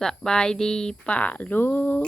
สบายดีป่าลุง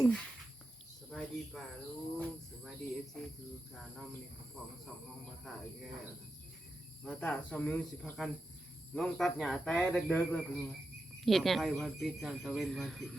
สบายดีป่าลูกสบายดีเอฟซีทุกท่านน้องมันนี่ของผมสองห้องบาตาอีกแล้วบาตาสมิวสิพากันลงตัดหญ้าแต่เด็กๆเลยเป็นไงเห็ดเนี่ยไฟวันปิดจันตะเวนวันปิด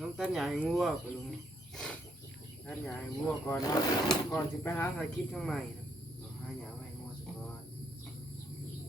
ลงตัดหญ้าให้งัวไปลุงตัดหญ้าให้งัวก่อนเนาะก่อนสิไปหาถ่ายคลิปช่างใหม่นะต้องหาหญ้าให้งัวสักก่อน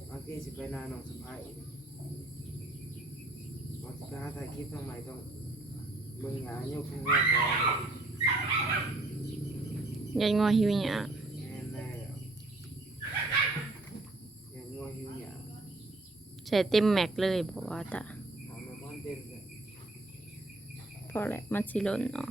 บางทีสิไปนาหนองสะพายก่อน สิไปหาถ่ายคลิปช่างใหม่ต้องเบิ่งหญ้าโยกให้งัวก่อนยายงอหิวเนี่ยแน่แล้วอย่างงัวหิวหยาใส่เต็มแม็กเลยบอกว่าตาเอามาบ้านเต็มเลยพอแหละมันสิล้นเนาะ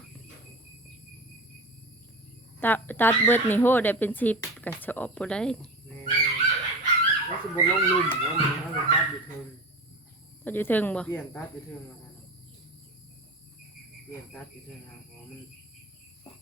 ตาตัดเบิดนี่โหได้เป็นสิบกระสอบบ่ได้ แน่แล้วสิบนลงลุ่มแล้วมันเอาไปตัดอยู่เทิง ตัดอยู่เทิงบ่เปลี่ยนตัดอยู่เทิงแล้วกันเปลี่ยนตัดอยู่เทิงทางเพราะมัน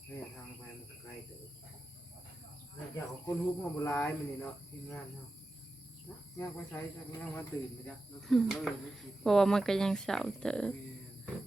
ระยะทางไปมันก็ไกลเติบแล้วอยากเอาคนฮุบมาโบราณมันนี่เนาะทีมงานเนาะนะยากไปใช้จักยากมาตื่นไปจักเนาะเราเลยไม่คิดเพราะว่ามันก็ยังเสาเตอ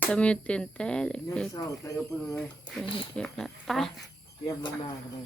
จะมีตื่นแต่เด็ยังกเศร้าแต่เอาไปเลยๆเป็นเฮ็ดเรียกแล้วไปเตรียมลงนากันเลย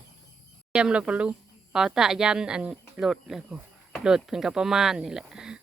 เตรียมแล้วปะลุงอ๋อตายันอันโหลดเลยพอโหลดเพิ่นก็ประมาณนี่แหละจะออก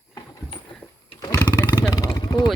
พูด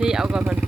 นี่เอาก่อนเพิ่น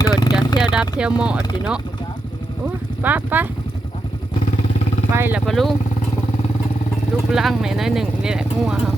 โหลดจะเที่ยวดับเที่ยวหมอดอยู่เนาะโอ้ยไปไปไปล้วปะลุงลูกลังในน้อยหนึ่งนี่แหละงัวเขา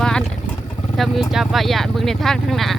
บ้านอันนี้จะมีจับปะยานบึงในทางข้างหน้า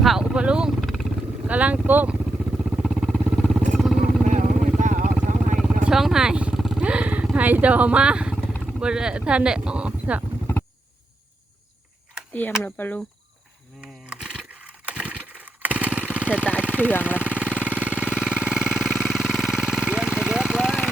เผาปะลุงกำลังก้ม ช่องไห้ไห้ต่อมาบนท่านได้ออกสักเตรียมแล้วปะลุงแม่จะตาร์ทเครื่องแล้วเตรียมจะเลือกเลย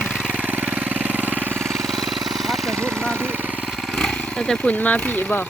พัดจะพูดมาพี่เราจะพุ่นมาผีบอก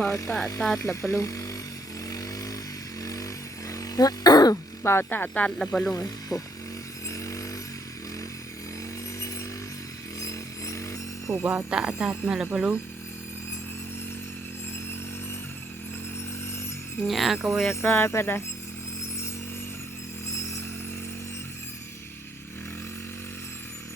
บาตาตัดล้วปะลุงเบาตาตัดล้วปะลุงโอ้ผู้เบาตาตัดมาล้วปะลุงเนี่ยก็ไว้กลายไปได้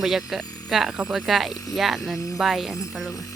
บอยากกะกะเขาไปกล้ญาตินั้นใบอันนั้นปะลุง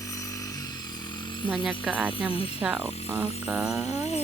บรรยากาศยามเช้าอากา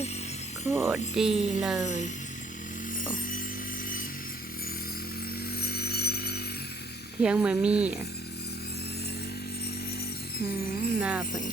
ศโคตรดีเลยเที่ยงไม่มีอะอืมหน้าเป็น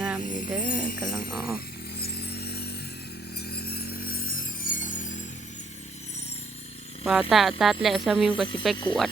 งามอยู่เด้อกำลังออกว่าตาตัดแล้วสามิวก็สิไปกวด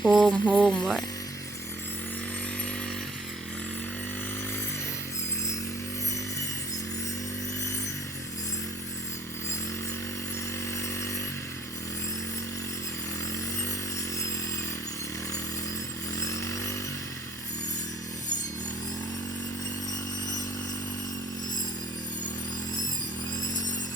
โฮมโฮมไว้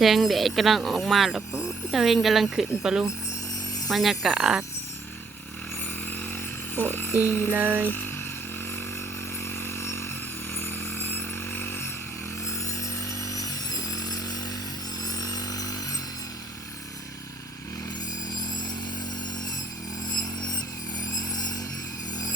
แสงแดดกำลังออกมาแล้วปุ๊บเจ้าเองกำลังขึ้นปะลุงบรรยากาศโคตรดีเลย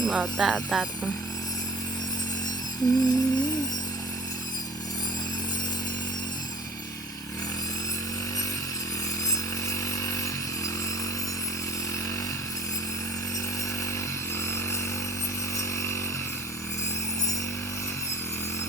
บ่าตาตัดมา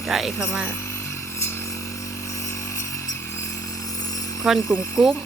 ไก่เข้ามาคอนกลุ่มกุ้ม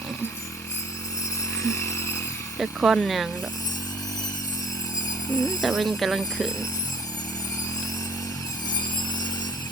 จะคอนอย่างดอกแต่ว่ายังกำลังขึ้น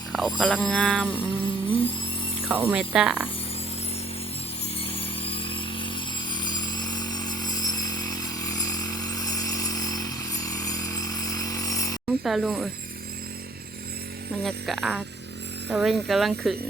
เขากำลังงามอืมเขาเมตาตาลุงเอ้ย บรรยากาศตะเวนกำลังขึ้น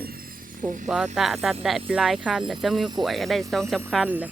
ผูกบอตาตัดได้ปลายคันแล้วจะมีกล้วยก็ได้สองสามคันแล้ว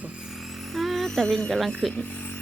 ตะเวนกำลังขึ้น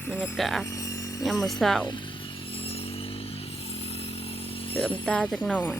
บรรยากาศยามมื้อเช้าเติมตาจักหน่อย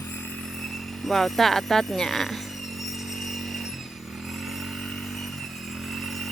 บ่าวตาตัดหญ้า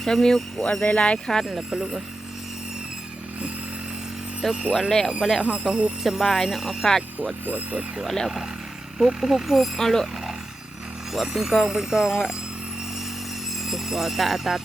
จะมีกล้วยได้ลายคันแล้วปะลูกเอ้ยตัวกวดแล้วมาแล้วห้องก็ฮุบสบายเนาะขาดกวดกวดกวดกวดแล้วก็ ฮุบฮุบฮุบเอาเลยกวดเป็นกองเป็นกองวะถูกบ่าวตาตัด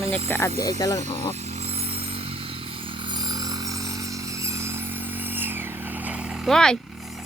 บรรยากาศเดี๋ยวกำลังออกว้าย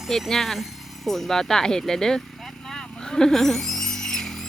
เห็ดงานหุ่นบ่าวตาเห็ดเลยเด้อแป๊ดหน้ามึง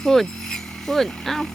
หุ่นหุ่นเอ้าอืม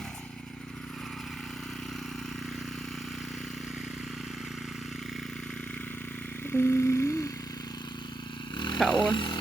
เขา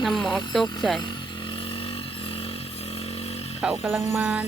นำหมอกตกใส่ เขากำลังมาน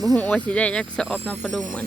บุหัวาสิได้จักสอบนาะประดุงมัน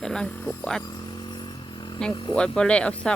กำลังกวดยังกวดบ่แล้วซ้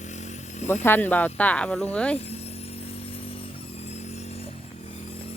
ำบ่ทันบ่าวตาบ่ลุงเอ้ย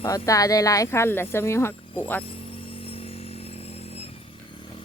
บ่าวตาได้หลายคันแหละจะมีหักกวด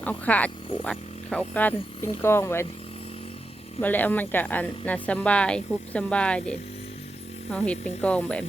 เอาขาดกวด เขากันเป็นกองไว้บ่แล้วมันก็อันน่ะสบายฮุบสบายเด็ดเอาเห็ดเป็นกองแบบ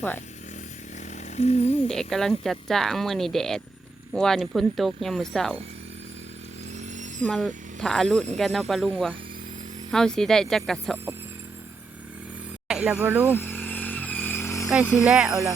ไว้อืมแดดกำลังจัดจ้างเมื่อนี่แดดวานนี่พ้นตกยามมื้อเช้ามาถาลุ่นกันเนาะปะลุงวะเฮาสิได้จักกระสอบใกล้แล้วปะลุง ใกล้สิแล้วล่ะ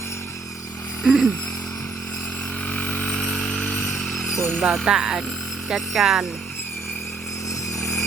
ผลบ่าวตาจัดการ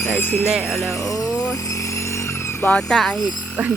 ใกล้สิแล้วแล้วโอ้ยบ่าวตาเห็ด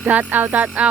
ตัดเอาตัดเอา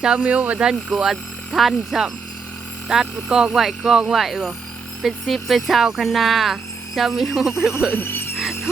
เจ้ามิวมาท่านกวดท่านซ้ำตัดกองไหวกองไหวบ่เป็นสิบเป็นชาวคณาเจ้ามิวไปเบิ่ง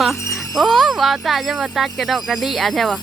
ว่าโอ้บ่าวตาจะมาตัดกระดอกกระดี่อะแท้วะ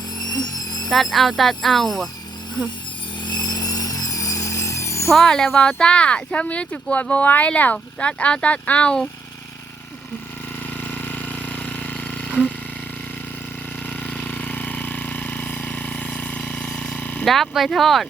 ตัดเอาตัดเอาวะ พ่อแล้วบ่าวตาเจ้ามิวจะกวดบ่ไหว้แล้ว ตัดเอาตัดเอาดับไปทอด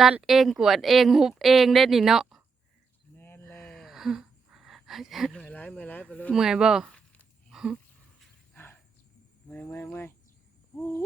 ตัดเองกวดเองหุบเองได้นี่เนาะแม่นแล้วเมื่อยไรเมื่อยไรไปเลยเมื่อยบ่เมื่อยเมื่อยเมื่อยโอ้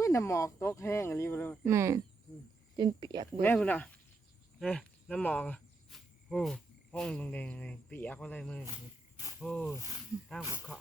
ยน้ำหมอกตกแห้งอะไรไปเลยแม่นจนเปียกเบิแม่ดคุณอะเฮ้ยน้ำหมอกอะโอ้ห้องแดงๆเลยเปียกอะไรมือโอ้ยตามกับเขา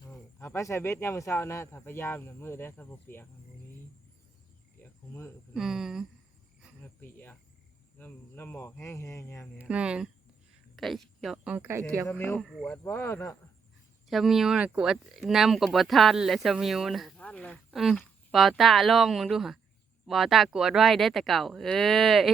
เออถ้าไปใส่เบ็ดยามมื้อเช้านะถ้าไปยามเนี่ยมือได้ถ้าบ่เปียกมันบ่มีเปียกของมือพุ่นอืมมันเปียกน้ำน้ำหมอกแห้งๆยามเนี้ยแม่นใกล้เกี่ยวเอาใกล้เกี่ยวแต่ถ้ามิ้วเขาปวดว่าเนาะ ชะมิวน่ะกวดน้ำกับบ่ทันแหละชะมิวน่ะท่านเลย อืมบ่าวตาลองมึงดูค่ะบ่าวตากวดไว้ได้แต่เก่า เอ้ย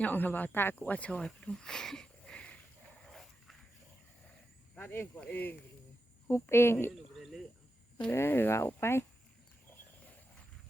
ย่องค่ะบ่าวตากวดชอยไปดูท่านเองกวดเองฮุบเองอีกหนูบ่ได้เลือกเอ้ยเอาไป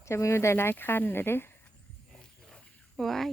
จะมีได้หลายคันเลยเด้อว้าย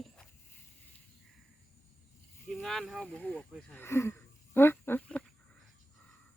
ทีมงานเฮาบ่ฮู้ว่าไปใส่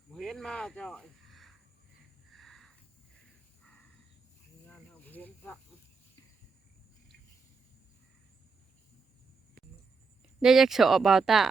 บ่เห็นมาเจ้าทีมงานเฮาบ่เห็นสัก ได้จักสอบบ่าวตา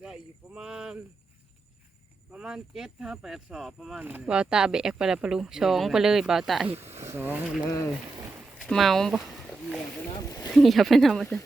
ได้อยู่ประมาณ ประมาณเจ็ดห้าแปดสอบประมาณนี้บ่าวตาแบกไปแล้วปะลุงสองไปเลยบ่าวตาเห็ดสองเลยเมาบ่เหยียบไปนะอย่าไปนำมาสิ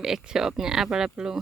แบกสอบเนี่ยไปแล้วปะลุง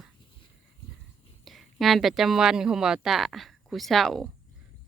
งานประจำวันของบ่าวตาครูเศร้า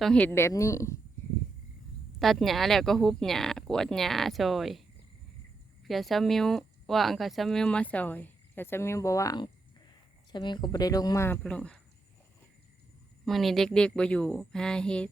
ต้องเห็ดแบบนี้ ตัดหญ้าแล้วก็ฮุบหญ้ากวดหญ้าซอยเพื่อสามิวว่างก็สามิวมาซอยถ้าสามิวบ่ว่างสามิวก็บ่ได้ลงมาปะลุงมื้อนี้เด็กๆบ่อยู่หาเฮ็ด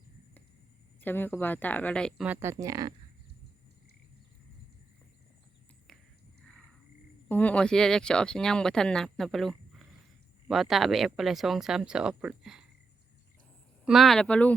สามิวกับบาตาก็ได้มาตัดหญ้าโอ้โหว่าสิได้จักสอบสิยังบ่ทันนับนะปะลุงบาตาแบกไปเลยสอบพู้นแหละมาแล้วปะลุง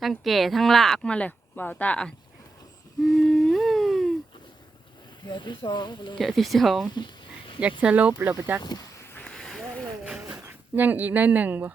ทั้งแก่ทั้งลากมาเลย บ่าวตาอืมเดี๋ยวที่สองไปเลยเจอที่สองอยากสลบแล้วประจักษ์แล้วเลยยังอีกได้หนึ่งบ่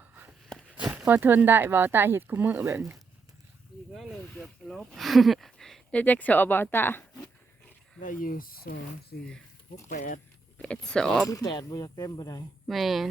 พอทนได้บ่าวตาเห็ดคุมือแบบนี้อีกน้อยหนึ่งเกือบลบได้จักสอบบ่าวตาได้อยู่สองสี่หกแปดเป็ดสอบที่แปดบ่อยากเต็มไปไหนแม่น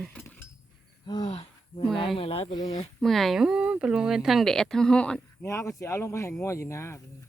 เฮ้ยเมื่อยร้ายเมื่อยเมื่อยร้ายไปเลยไงเมื่อยอู้ไปลงกันทั้งแดดทั้งร้อนนี่ฮะก็เสียเอาลงไปให้งัวอยู่หน้าไปเลย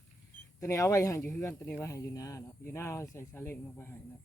ตัวนี้เอาไว้ให้อยู่เฮือนตัวนี้ไว้ให้อยู่หน้าเนาะอยู่หน้าเอาใส่ซาเล้งลงไปให้เนาะ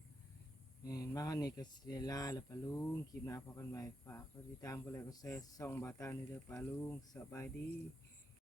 นี่มาวันนี้ก็เสียลาแล้วปลาลุงคลิปหน้าพอกันใหม่ฝากกดติดตามกันเลยก็แชร์ส่องบาตานี่เด้อปลาลุงสบายดี